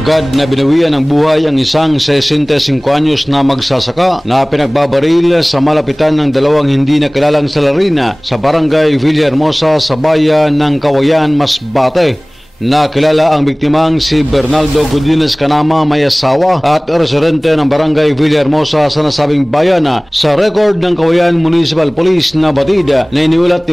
Agad na binawian ng buhay ang isang 65 anyos na magsasaka na pinagbabaril sa malapitan ng dalawang hindi nakilalang salarina sa barangay Villahermosa sa bayan ng Kawayan, Masbate. Nakilala ang biktimang si Bernaldo Godines Kanama may asawa at residente ng barangay Villahermosa sa nasabing bayan sa record ng Kawayan Municipal Police na batida na iniulat ni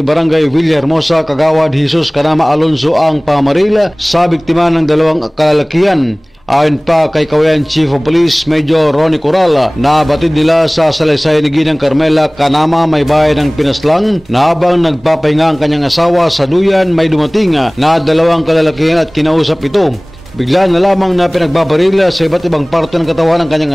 barangay Villahermosa Kagawad Jesus Kanama Alonso ang pamaril sa biktima ng dalawang kalalakihan. Ayon pa kay Kawayan Chief of Police Major Ronnie Coral na batid nila sa salaysay ni Ginang Carmela Kanama may bayan ng Pinaslang na habang nagpapahinga ang kanyang asawa sa duyan may dumating na dalawang kalalakihan at kinausap ito. Bigla na lamang na pinagbabaril sa iba't ibang parte ng katawan ng kanyang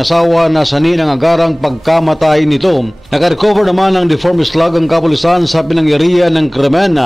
asawa na sani ng agarang pagkamatay nito. Nakarecover naman ng deformed slug ang kapulisan sa pinangyarihan ng krimen.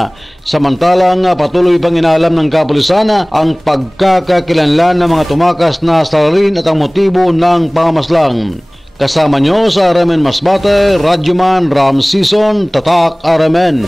Samantalang patuloy pang inaalam ng kapulisan ang pagkakakilanlan ng mga tumakas na salarin at ang motibo ng pamaslang. Kasama nyo sa Aramen Masbate, Radyoman Ram Season, Tatak Aramen.